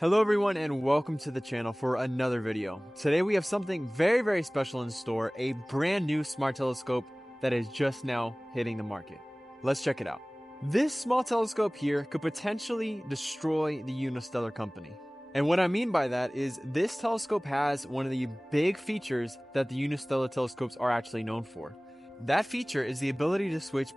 Hello everyone and welcome to the channel for another video. Today we have something very very special in store, a brand new smart telescope that is just now hitting the market. Let's check it out. This small telescope here could potentially destroy the Unistellar company. And what I mean by that is this telescope has one of the big features that the Unistellar telescopes are actually known for. That feature is the ability to switch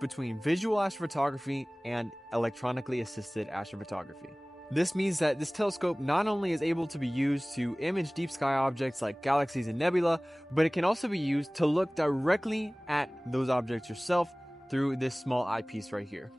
between visual astrophotography and electronically assisted astrophotography. This means that this telescope not only is able to be used to image deep sky objects like galaxies and nebula, but it can also be used to look directly at those objects yourself through this small eyepiece right here.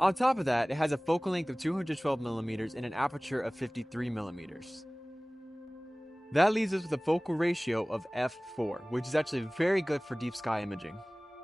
On top of that, it has a focal length of 212 millimeters and an aperture of 53 millimeters. That leaves us with a focal ratio of f4, which is actually very good for deep sky imaging.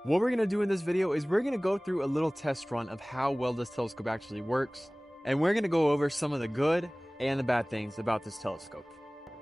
What we're going to do in this video is we're going to go through a little test run of how well this telescope actually works, and we're going to go over some of the good and the bad things about this telescope.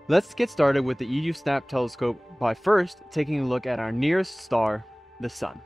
Let's get started with the EDU Snap telescope by first taking a look at our nearest star, the Sun.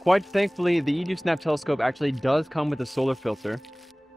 Quite thankfully, the EDU Snap telescope actually does come with a solar filter,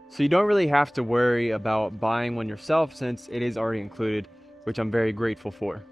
so you don't really have to worry about buying one yourself since it is already included, which I'm very grateful for.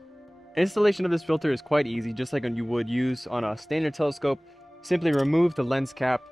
Installation of this filter is quite easy, just like you would use on a standard telescope. Simply remove the lens cap,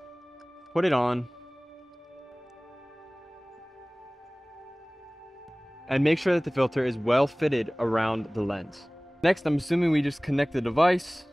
put it on, and make sure that the filter is well fitted around the lens. Next, I'm assuming we just connect the device.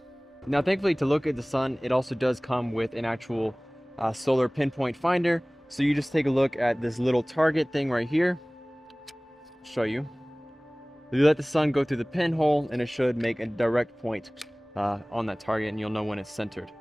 Now, thankfully, to look at the sun, it also does come with an actual uh, solar pinpoint finder. So you just take a look at this little target thing right here. Show you. You let the sun go through the pinhole and it should make a direct point uh, on that target and you'll know when it's centered.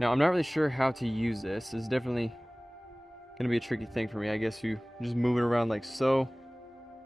Now, I'm not really sure how to use this. It's definitely going to be a tricky thing for me. I guess you just move it around like so.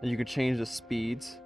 And you can change the speeds.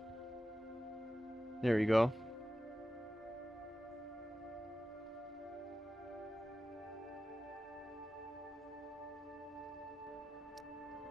There we go.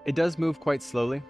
It does move quite slowly.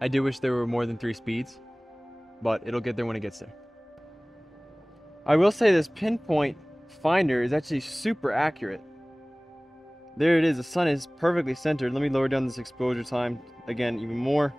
I do wish there were more than three speeds, but it'll get there when it gets there. I will say this pinpoint finder is actually super accurate. There it is, the sun is perfectly centered. Let me lower down this exposure time again even more.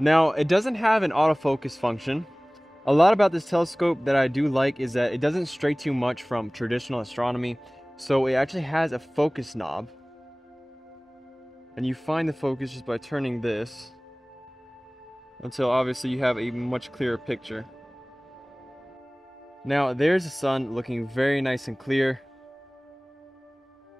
Now, it doesn't have an autofocus function. A lot about this telescope that I do like is that it doesn't stray too much from traditional astronomy. So it actually has a focus knob. And you find the focus just by turning this. Until obviously you have a much clearer picture. Now, there's the sun looking very nice and clear.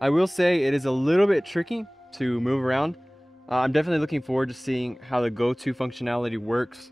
I will say it is a little bit tricky to move around uh, I'm definitely looking forward to seeing how the go-to functionality works.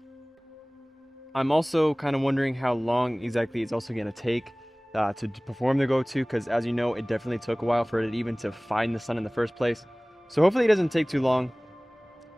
I'm also kind of wondering how long exactly it's also going to take uh, to perform the go-to because as you know it definitely took a while for it even to find the sun in the first place. So hopefully it doesn't take too long,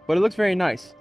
but it looks very nice.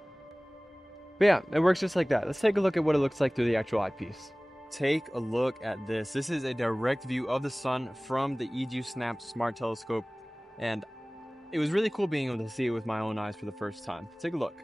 But yeah, it works just like that. Let's take a look at what it looks like through the actual eyepiece. Take a look at this. This is a direct view of the sun from the EDU Snap Smart Telescope and it was really cool being able to see it with my own eyes for the first time. Take a look.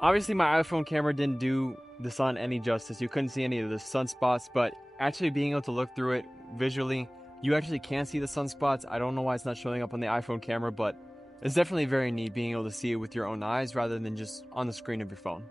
Obviously my iPhone camera didn't do the sun any justice. You couldn't see any of the sunspots, but actually being able to look through it visually, you actually can see the sunspots. I don't know why it's not showing up on the iPhone camera, but it's definitely very neat being able to see it with your own eyes rather than just on the screen of your phone.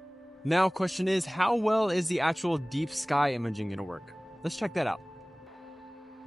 Now, question is, how well is the actual deep sky imaging to work? Let's check that out.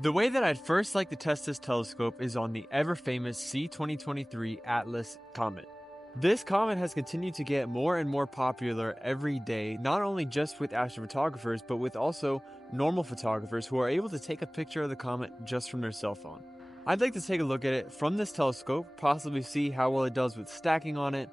The way that I'd first like to test this telescope is on the ever famous C2023 Atlas comet. This comet has continued to get more and more popular every day, not only just with astrophotographers, but with also normal photographers who are able to take a picture of the comet just from their cell phone. I'd like to take a look at it from this telescope, possibly see how well it does with stacking on it,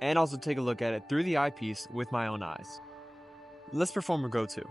and also take a look at it through the eyepiece with my own eyes. Let's perform a go-to.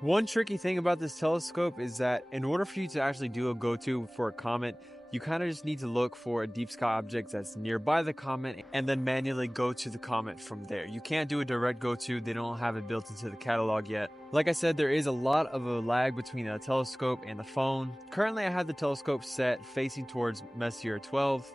One tricky thing about this telescope is that in order for you to actually do a go-to for a comet, you kind of just need to look for a deep sky object that's nearby the comet and then manually go to the comet from there. You can't do a direct go-to, they don't have it built into the catalog yet. Like I said, there is a lot of a lag between the telescope and the phone. Currently, I have the telescope set facing towards Messier 12.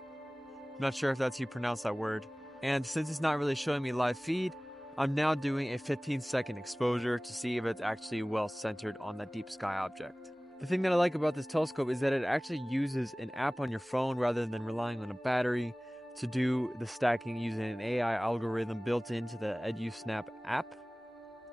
I'm not sure if that's how you pronounce that word. And since it's not really showing me live feed, I'm now doing a 15 second exposure to see if it's actually well centered on that deep sky object. The thing that I like about this telescope is that it actually uses an app on your phone rather than relying on a battery to do the stacking using an AI algorithm built into the EduSnap app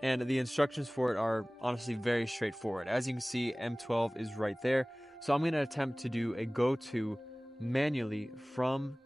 and the instructions for it are honestly very straightforward. As you can see, M12 is right there. So I'm going to attempt to do a go to manually from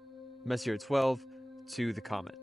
Messier 12 to the comet.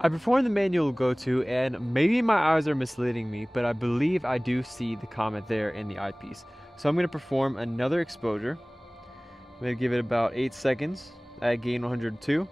I performed the manual go to, and maybe my eyes are misleading me, but I believe I do see the comet there in the eyepiece. So I'm going to perform another exposure. I'm going to give it about 8 seconds at gain 102,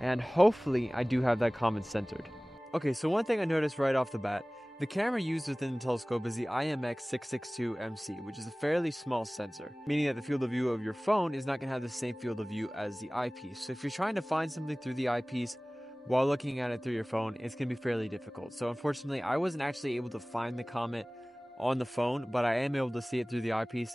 and hopefully I do have that comet centered. Okay, so one thing I noticed right off the bat the camera used within the telescope is the IMX662MC, which is a fairly small sensor, meaning that the field of view of your phone is not going to have the same field of view as the eyepiece. So if you're trying to find something through the eyepiece while looking at it through your phone, it's going to be fairly difficult. So unfortunately, I wasn't actually able to find the comet on the phone, but I am able to see it through the eyepiece,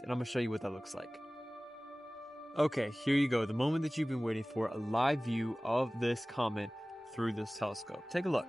and I'm to show you what that looks like. Okay, here you go, the moment that you've been waiting for, a live view of this comet through this telescope. Take a look.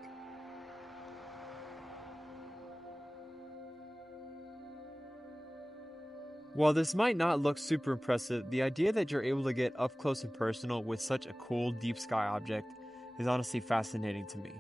While this might not look super impressive, the idea that you're able to get up close and personal with such a cool deep sky object is honestly fascinating to me.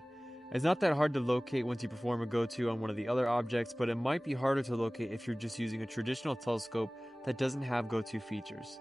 It's not that hard to locate once you perform a go to on one of the other objects, but it might be harder to locate if you're just using a traditional telescope that doesn't have go to features.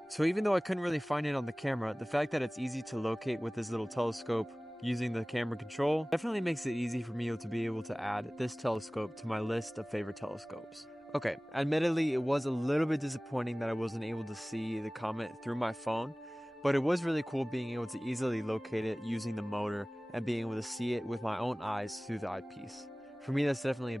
So, even though I couldn't really find it on the camera, the fact that it's easy to locate with this little telescope using the camera control definitely makes it easy for me to be able to add this telescope to my list of favorite telescopes. Okay, admittedly, it was a little bit disappointing that I wasn't able to see the comet through my phone, but it was really cool being able to easily locate it using the motor and being able to see it with my own eyes through the eyepiece. For me, that's definitely a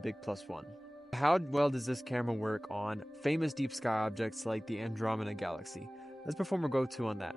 big plus one. How well does this camera work on famous deep sky objects like the Andromeda Galaxy? Let's perform a go to on that.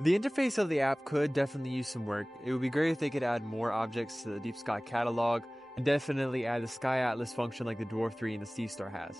The interface of the app could definitely use some work. It would be great if they could add more objects to the Deep Sky catalog, and definitely add the Sky Atlas function like the Dwarf 3 and the Seestar has.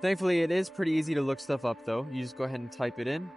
Thankfully, it is pretty easy to look stuff up though. You just go ahead and type it in.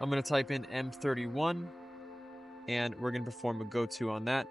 I'm going to type in M31 and we're going to perform a go to on that.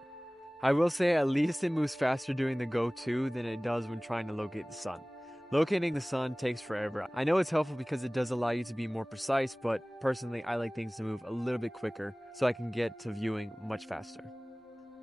I will say at least it moves faster doing the go to than it does when trying to locate the sun. Locating the sun takes forever. I know it's helpful because it does allow you to be more precise, but personally, I like things to move a little bit quicker so I can get to viewing much faster.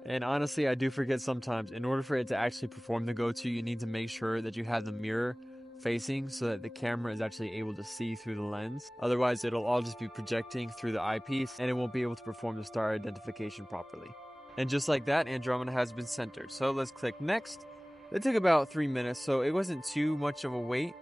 And honestly, I do forget sometimes, in order for it to actually perform the go to, you need to make sure that you have the mirror facing so that the camera is actually able to see through the lens. Otherwise, it'll all just be projecting through the eyepiece and it won't be able to perform the star identification properly. And just like that, Andromeda has been centered. So let's click next it took about three minutes, so it wasn't too much of a wait.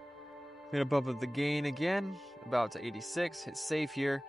I'm gonna bump up the gain again, about to 86, hit save here,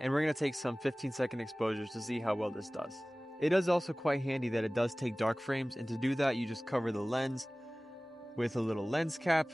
and we're gonna take some 15 second exposures to see how well this does. It is also quite handy that it does take dark frames, and to do that, you just cover the lens with a little lens cap.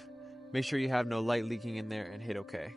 Make sure you have no light leaking in there and hit OK.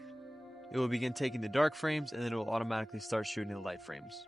It will begin taking the dark frames and then it will automatically start shooting the light frames.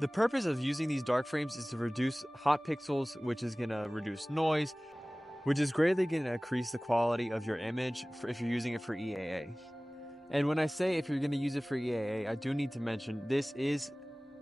The purpose of using these dark frames is to reduce hot pixels, which is going to reduce noise, which is greatly going to increase the quality of your image if you're using it for EAA. And when I say if you're going to use it for EAA, I do need to mention this is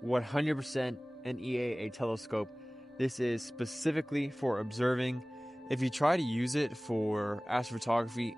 100% an EAA telescope. This is specifically for observing. If you try to use it for astrophotography,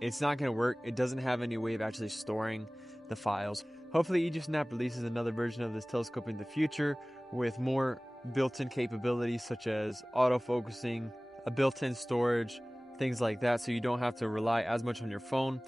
it's not going to work. It doesn't have any way of actually storing the files. Hopefully, EduSnap releases another version of this telescope in the future with more built in capabilities such as autofocusing, a built-in storage, things like that, so you don't have to rely as much on your phone.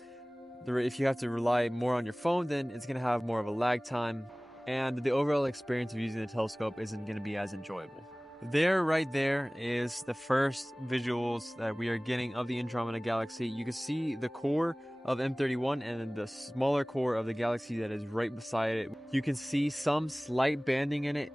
If you have to rely more on your phone, then it's going to have more of a lag time, and the overall experience of using the telescope isn't going to be as enjoyable. There, right there, is the first visuals that we are getting of the Andromeda Galaxy. You can see the core of M31 and the smaller core of the galaxy that is right beside it. You can see some slight banding in it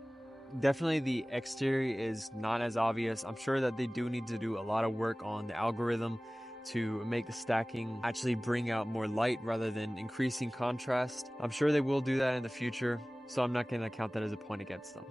definitely the exterior is not as obvious. I'm sure that they do need to do a lot of work on the algorithm to make the stacking actually bring out more light rather than increasing contrast. I'm sure they will do that in the future, so I'm not going to count that as a point against them.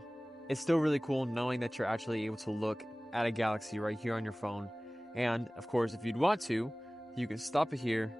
It's still really cool knowing that you're actually able to look at a galaxy right here on your phone. And of course, if you'd want to, you can stop it here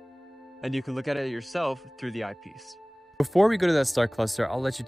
and you can look at it yourself through the eyepiece. Before we go to that star cluster, I'll let you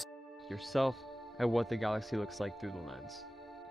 yourself at what the galaxy looks like through the lens.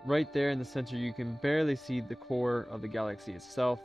Right there in the center, you can barely see the core of the galaxy itself.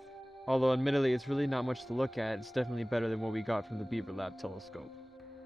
Although admittedly, it's really not much to look at, it's definitely better than what we got from the Beaver Lab telescope.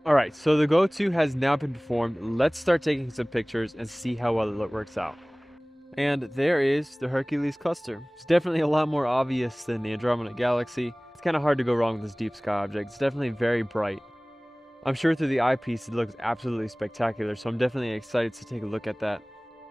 Alright, so the go-to has now been performed. Let's start taking some pictures and see how well it works out. And there is the Hercules cluster. It's definitely a lot more obvious than the Andromeda Galaxy. It's kind of hard to go wrong with this deep sky object. It's definitely very bright. I'm sure through the eyepiece it looks absolutely spectacular, so I'm definitely excited to take a look at that.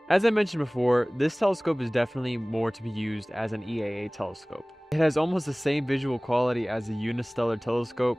As I mentioned before, this telescope is definitely more to be used as an EAA telescope. It has almost the same visual quality as a unistellar telescope,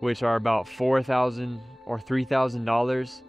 which are about 4000 or $3,000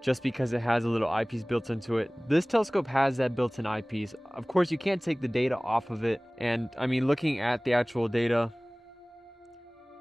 just because it has a little eyepiece built into it. This telescope has that built-in eyepiece. Of course, you can't take the data off of it. And I mean, looking at the actual data,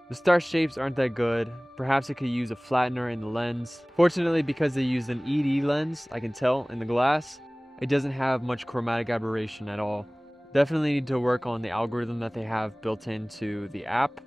the star shapes aren't that good. Perhaps it could use a flattener in the lens. Fortunately, because they used an ED lens, I can tell in the glass, it doesn't have much chromatic aberration at all. Definitely need to work on the algorithm that they have built into the app.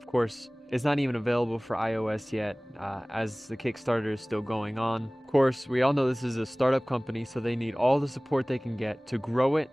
Of course, it's not even available for iOS yet, uh, as the Kickstarter is still going on. Of course, we all know this is a startup company, so they need all the support they can get to grow it,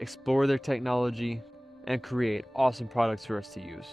explore their technology, and create awesome products for us to use.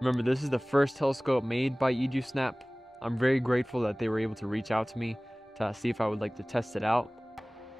Remember, this is the first telescope made by EduSnap. I'm very grateful that they were able to reach out to me to see if I would like to test it out.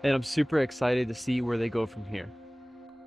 And I'm super excited to see where they go from here.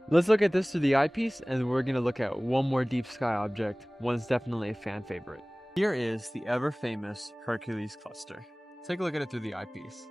Let's look at this through the eyepiece and we're going to look at one more deep sky object. One's definitely a fan favorite. Here is the ever famous Hercules cluster. Take a look at it through the eyepiece.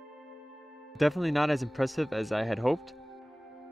Definitely not as impressive as I had hoped.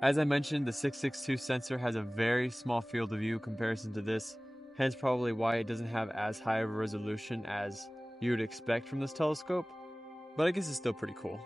As I mentioned, the 662 sensor has a very small field of view comparison to this, hence probably why it doesn't have as high of a resolution as you would expect from this telescope, but I guess it's still pretty cool.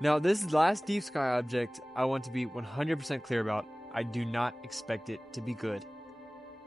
Now, this last deep sky object, I want to be 100% clear about. I do not expect it to be good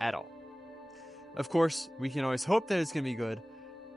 at all. Of course, we can always hope that it's going to be good,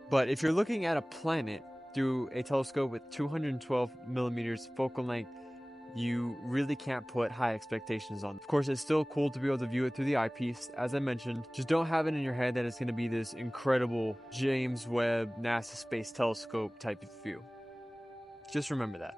but if you're looking at a planet through a telescope with 212 millimeters focal length, you really can't put high expectations on. Of course, it's still cool to be able to view it through the eyepiece, as I mentioned. Just don't have it in your head that it's going to be this incredible James Webb NASA Space Telescope type of view. Just remember that.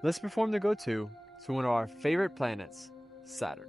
Let's perform the go-to to one of our favorite planets, Saturn.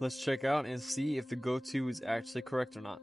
Let's check out and see if the go-to is actually correct or not.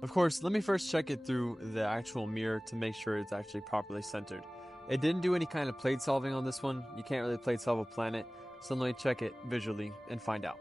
Of course, let me first check it through the actual mirror to make sure it's actually properly centered. It didn't do any kind of plate solving on this one. You can't really plate solve a planet, so let me check it visually and find out.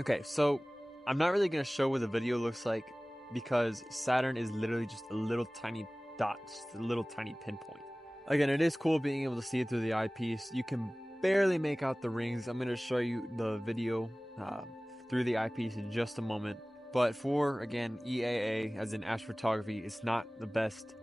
Okay, so I'm not really going to show what the video looks like because Saturn is literally just a little tiny dot, just a little tiny pinpoint. Again, it is cool being able to see it through the eyepiece. You can barely make out the rings. I'm going to show you the video uh, through the eyepiece in just a moment. But for, again, EAA, as in astrophotography, it's not the best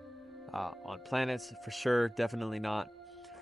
uh, on planets, for sure, definitely not.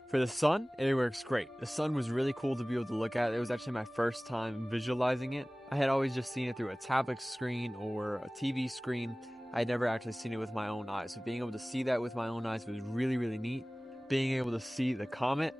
For the sun, it works great. The sun was really cool to be able to look at. It was actually my first time visualizing it. I had always just seen it through a tablet screen or a TV screen, I had never actually seen it with my own eyes. So being able to see that with my own eyes was really, really neat. Being able to see the comet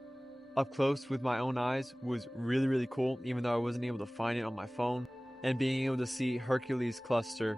up close with my own eyes was really, really cool, even though I wasn't able to find it on my phone. And being able to see Hercules cluster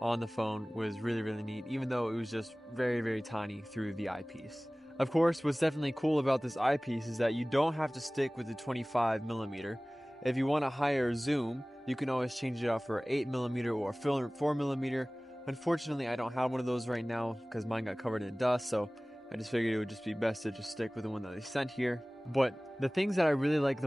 on the phone was really, really neat, even though it was just very, very tiny through the eyepiece. Of course, what's definitely cool about this eyepiece is that you don't have to stick with the 25 millimeter. If you want a higher zoom, you can always change it out for 8 millimeter or 4 millimeter Unfortunately, I don't have one of those right now because mine got covered in dust, so I just figured it would just be best to just stick with the one that they sent here. But the things that I really like the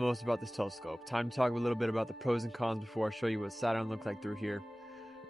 most about this telescope, time to talk a little bit about the pros and cons before I show you what Saturn looked like through here.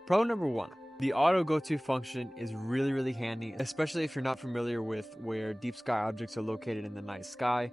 Pro number one, the auto go-to function is really, really handy, especially if you're not familiar with where deep sky objects are located in the night sky.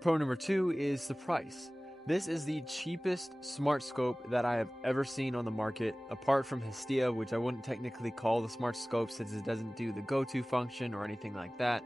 Pro number two is the price. This is the cheapest smart scope that I have ever seen on the market, apart from Hestia, which I wouldn't technically call the smart scope since it doesn't do the go-to function or anything like that.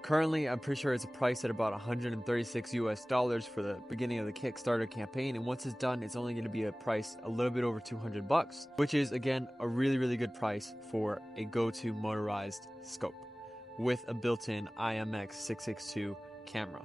Currently, I'm pretty sure it's priced at about 136 US dollars for the beginning of the Kickstarter campaign, and once it's done, it's only going to be a price a little bit over 200 bucks, which is again a really really good price for a go-to motorized scope. with a built-in IMX662 camera.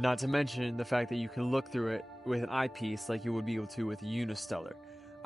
Not to mention the fact that you can look through it with an eyepiece like you would be able to with a Unistellar.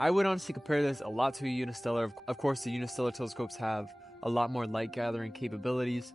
I would honestly compare this a lot to a Unistellar. Of course, the Unistellar telescopes have a lot more light gathering capabilities.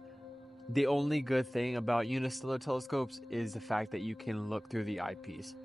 The only good thing about Unistellar telescopes is the fact that you can look through the eyepiece.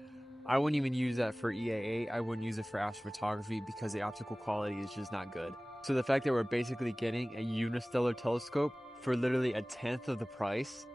I wouldn't even use that for EAA, I wouldn't use it for astrophotography because the optical quality is just not good. So the fact that we're basically getting a Unistellar telescope for literally a tenth of the price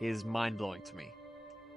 is mind blowing to me.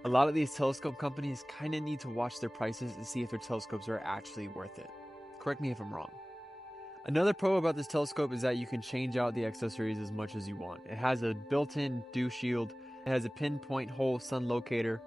A lot of these telescope companies kind of need to watch their prices and see if their telescopes are actually worth it. Correct me if I'm wrong. Another pro about this telescope is that you can change out the accessories as much as you want. It has a built-in dew shield, it has a pinpoint hole sun locator,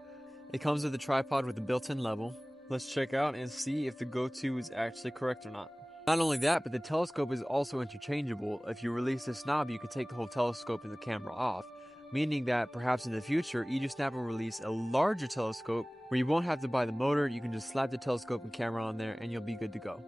it comes with a tripod with a built-in level. Let's check out and see if the go-to is actually correct or not. Not only that, but the telescope is also interchangeable. If you release this knob, you can take the whole telescope and the camera off, meaning that perhaps in the future, EduSnap will release a larger telescope where you won't have to buy the motor, you can just slap the telescope and camera on there and you'll be good to go.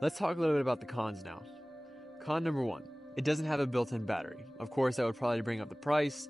Let's talk a little bit about the cons now. Con number one, it doesn't have a built-in battery. Of course, that would probably bring up the price,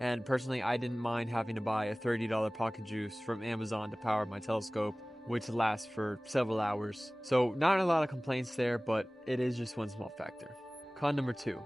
and personally, I didn't mind having to buy a $30 pocket juice from Amazon to power my telescope, which lasts for several hours. So, not a lot of complaints there, but it is just one small factor. Con number two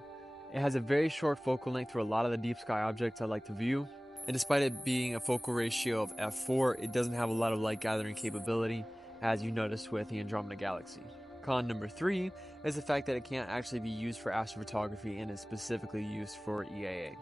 it has a very short focal length for a lot of the deep sky objects I like to view, and despite it being a focal ratio of f4, it doesn't have a lot of light gathering capability, as you noticed with the Andromeda Galaxy. Con number three is the fact that it can't actually be used for astrophotography and is specifically used for EAA.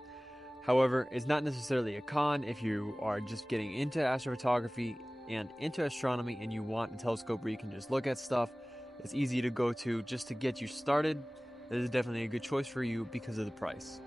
However, it's not necessarily a con if you are just getting into astrophotography and into astronomy and you want a telescope where you can just look at stuff. It's easy to go to just to get you started. This is definitely a good choice for you because of the price.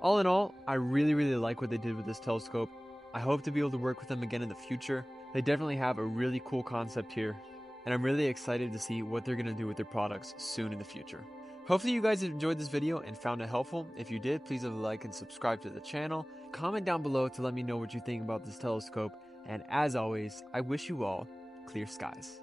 All in all, I really, really like what they did with this telescope. I hope to be able to work with them again in the future. They definitely have a really cool concept here, and I'm really excited to see what they're going to do with their products soon in the future. Hopefully you guys enjoyed this video and found it helpful. If you did, please leave a like and subscribe to the channel. Comment down below to let me know what you think about this telescope. And as always, I wish you all clear skies.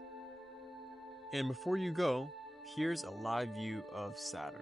And before you go, here's a live view of Saturn.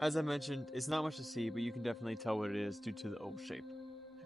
As I mentioned, it's not much to see, but you can definitely tell what it is due to the oval shape.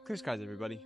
Clear skies, everybody.